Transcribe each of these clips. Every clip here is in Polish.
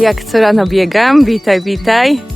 Jak co rano biegam. Witaj, witaj.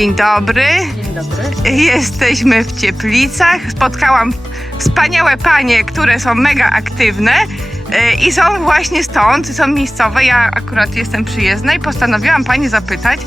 Dzień dobry. Dzień dobry. Jesteśmy w Cieplicach. Spotkałam wspaniałe panie, które są mega aktywne e, i są właśnie stąd, są miejscowe. Ja akurat jestem przyjezdna i postanowiłam pani zapytać,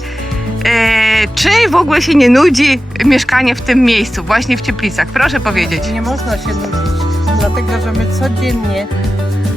e, czy w ogóle się nie nudzi mieszkanie w tym miejscu, właśnie w Cieplicach. Proszę powiedzieć. Nie można się nudzić, dlatego że my codziennie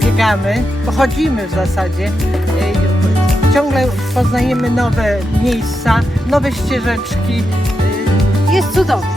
biegamy, pochodzimy w zasadzie. Ciągle poznajemy nowe miejsca, nowe ścieżeczki. e, Jest cudownie.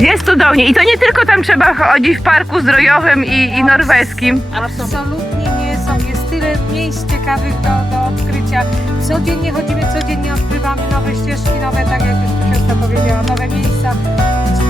Jest cudownie i to nie tylko tam trzeba chodzić w parku zdrojowym i, i norweskim. Absolutnie nie są. Jest tyle miejsc ciekawych do, do odkrycia. Codziennie chodzimy, codziennie odkrywamy nowe ścieżki, nowe, tak jak już siostra powiedziała, nowe miejsca.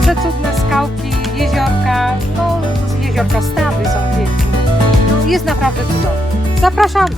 Przecudne skałki, jeziorka, no jeziorka stawy są piękne. No, jest naprawdę cudownie. Zapraszamy.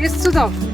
Jest cudownie.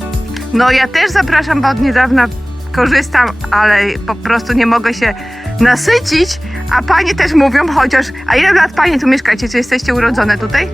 No ja też zapraszam, bo od niedawna korzystam, ale po prostu nie mogę się nasycić, a panie też mówią, chociaż, a ile lat panie tu mieszkacie? Czy jesteście urodzone tutaj?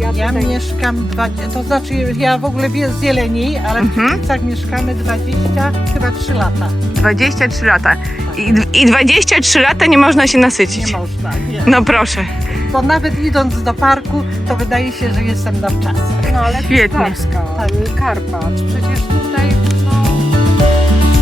Ja tutaj mieszkam, dwa, to znaczy ja w ogóle wie- z Jeleni, ale w Mhm. Kibicach mieszkamy 20, chyba 3 lata. 23 lata. I, I 23 lata nie można się Nie nasycić. można, nie. No proszę. Bo nawet idąc do parku, to wydaje się, że jestem na wczasach. No ale Świetnie. Polska, Tak. Karpacz, przecież tutaj no,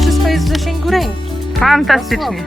wszystko jest w zasięgu ręki. Fantastycznie. Dosłownie.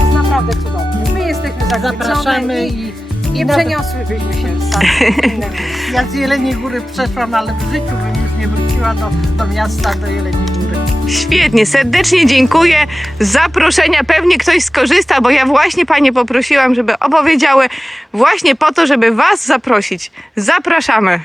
Jest naprawdę cudownie. My jesteśmy zachwycone Zapraszamy i i nawet przeniosłybyśmy się miejsce. Ja z Jeleniej Góry przeszłam, ale w życiu bym już nie wróciła do, do miasta, do Jeleniej Góry. Świetnie, serdecznie dziękuję. Z zaproszenia pewnie ktoś skorzysta, bo ja właśnie panie poprosiłam, żeby opowiedziały właśnie po to, żeby was zaprosić. Zapraszamy.